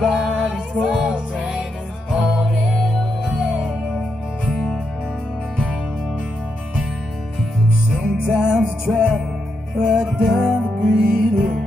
Everybody's close and it's on its Sometimes trap right down the green hill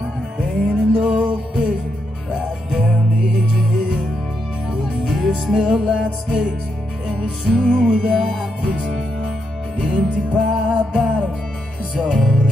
We'll painting over right down the edge of hill Well, the years smell like snakes and we sure without fish An empty pie bottle is all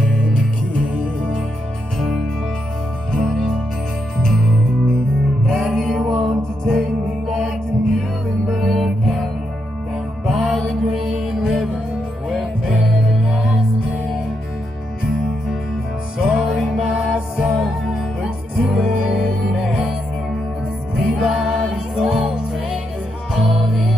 won't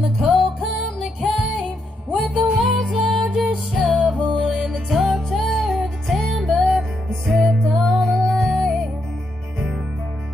Then the coal company came with the world's largest shovel and they tortured the timber and stripped all the land.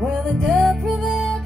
Well, they dug for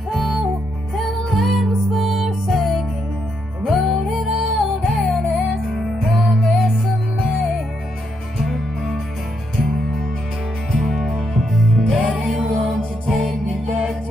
coal till the land was. They it all down as progress of man. Daddy, won't you take me back to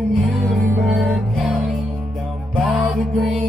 County Down by the Green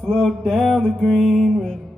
float down the green river.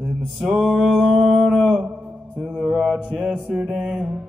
Let my soul roll on up to the Rochester Dam.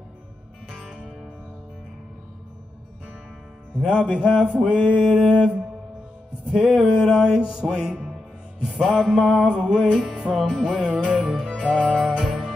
And I'll be halfway to heaven, paradise waiting. Five miles away from wherever I am.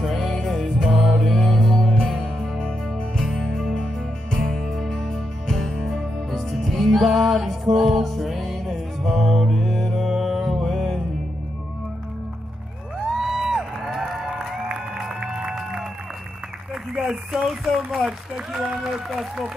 Train is away. Peabody's coal train is away. Thank you guys so, so much. Thank you, Long Road Festival. Thank